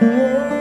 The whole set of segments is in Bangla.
Thank.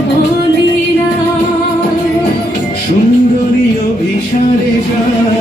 তব লীলা সুন্দরী অভিসারে যায়।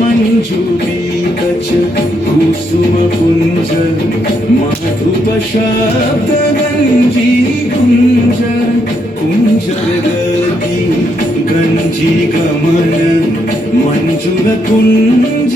মঞ্জুরি কচ কুসুম কুঞ্জ মাধুপ শব্দ গঞ্জি কুঞ্জ। কুঞ্জ গতি গঞ্জি গমন, মঞ্জুর কুঞ্জ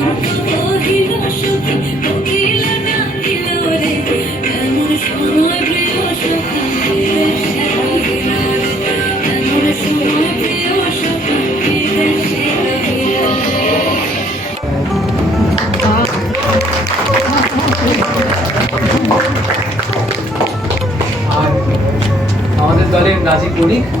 unique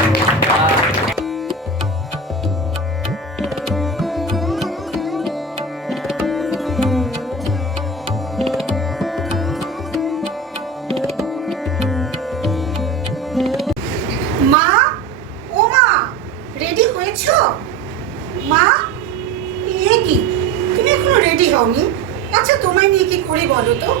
আচ্ছা তোমায় নিয়ে কি করি বলো তো?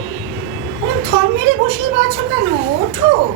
থম মেরে বসেই আছো কেন? ওঠো।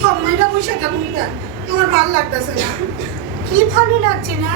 থম মেরে বসে থাকুন তোমার ভালো লাগতেছে না। কি ভালো লাগছে না?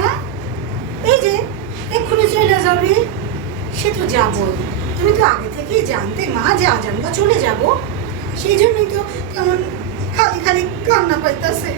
এই যে, এক্ষুনি চলে যাবে। সে তো যাবই। তুমি তো আগে থেকেই জানতে মা যে আজ চলে যাব। সেই জন্যই তো কেমন খালি খালি কান্না পাইতেছে।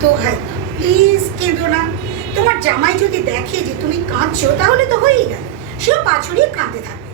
দোহাই প্লিজ কেঁদো না। তোমার জামাই যদি দেখে যে তুমি কাঁদছো, তাহলে তো হয়েই গেল। সেও পা ছড়িয়ে কাঁদতে থাকবে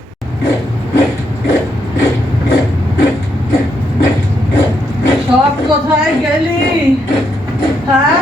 সব কোথায় গেলি? হ্যাঁ?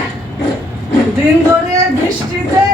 দিন ধরে বৃষ্টিতে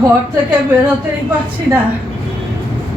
ঘর থেকে বেরোতেই পারছি না।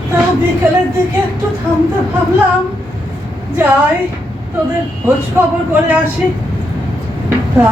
তা বিকেলের দিকে একটু থামতে ভাবলাম। যাই, তোদের খোঁজ খবর করে আসি। তা,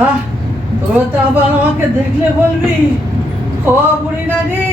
তোরা তো আবার আমাকে দেখলে বলবি ও বুড়ি নানি?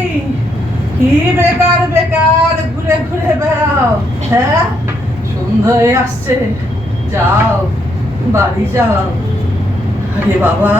কি বেকার বেকার ঘুরে ঘুরে বেড়াও হ্যাঁ? সন্ধ্যা আসছে যাও বাড়ি যাও। আরে বাবা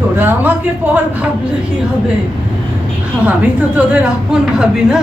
তোরা আমাকে পর ভাবলে কি হবে? আমি তো তোদের আপন ভাবি না।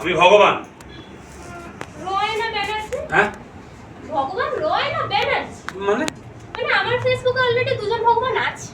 আমি ভগবান। রয় না ব্যানার্জি? হ্যাঁ? ভগবান রয় না ব্যানার্জি? মানে? মানে আমার ফেসবুকে অলরেডি দুজন ভগবান আছে।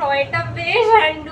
রয়টা বেশ হ্যান্ডু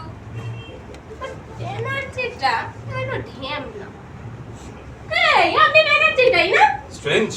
ব্যানার্জিটা কেন ঢ্যাম না। এই আপনি ব্যানার্জিটাই না? স্ট্রেঞ্জ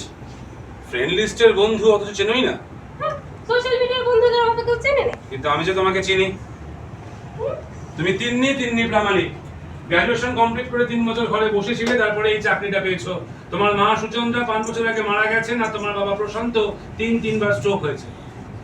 ফ্রেন্ড লিস্টের বন্ধু অথচ চেনোই না। সোশ্যাল মিডিয়ার বন্ধুদের আমাকে কেউ চেনে না কিন্তু আমি যে তোমাকে চিনি। তুমি তিন্নি তিন্নি প্রামাণিক। গ্র্যাজুয়েশন কমপ্লিট করে তিন বছর ঘরে বসেছিলে তারপরে এই চাকরিটা পেয়েছ। তোমার মা সুচন্দ্রা পাঁচ বছর আগে মারা গেছেন আর তোমার বাবা প্রশান্ত তিন তিনবার স্ট্রোক হয়েছে।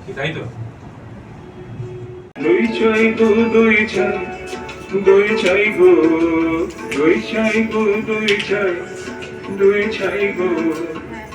কি তাই তো? দুই গো দুই চাই। দুই চাই গো দুই চাই গো দুই চাই দুই চাই গো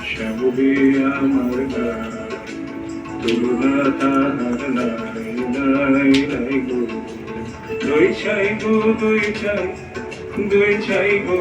সববে আমার গান। তুলনা তাহার নাই নাই নাই গো। দুই চাই গো দুই চাই দুই চাই গো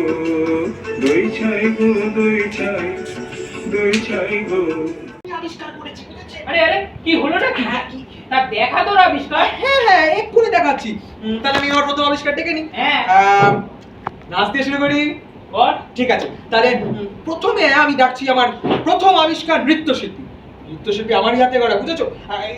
দুই চাই গো দুই চাই দুই চাই গো। আরে আরে কি হলো না কি তার দেখা তোর আবিষ্কার। হ্যাঁ হ্যাঁ এক্ষুনি দেখাচ্ছি। তাহলে আমি আমার প্রথম আবিষ্কার ডেকে নিই। হ্যাঁ। নাচতে শুরু করি। ঠিক আছে তাহলে প্রথমে আমি ডাকছি আমার প্রথম আবিষ্কার নৃত্যশিল্পী। নৃত্যশিল্পী আমারই হাতে গড়া বুঝেছ?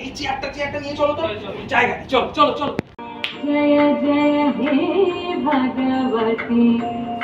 এই চেয়ারটা চেয়ারটা নিয়ে চলো তো। জায়গা চলো। চলো চলো জয় জয় হে ভগবতী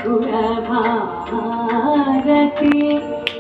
সুরভারতী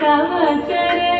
তব চরণ